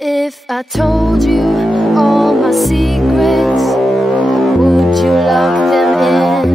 If I told you all my secrets, would you lock them in?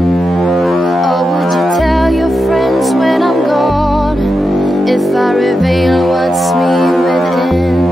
Or would you tell your friends when I'm gone? If I reveal what's me within,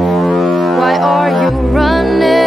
why are you running?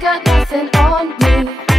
got nothing on me.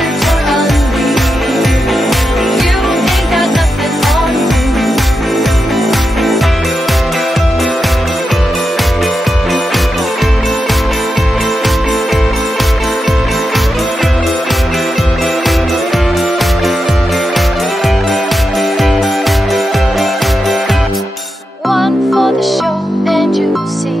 the show, and you see,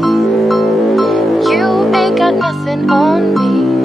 you ain't got nothing on me.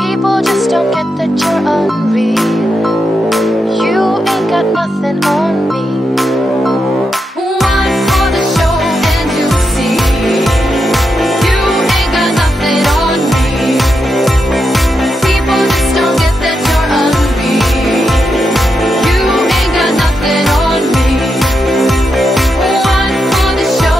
People just don't get that you're unreal. You ain't got nothing on me.